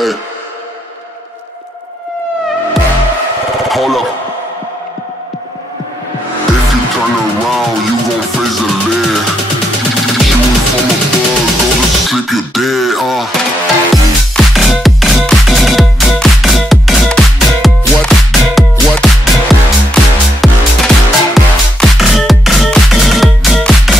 Hey. Hold up. If you turn around, you gon'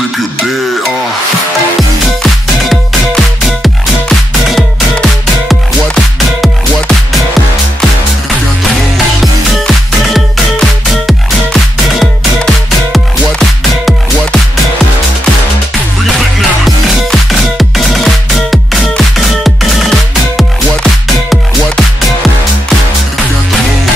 sleep, you dead. Uh.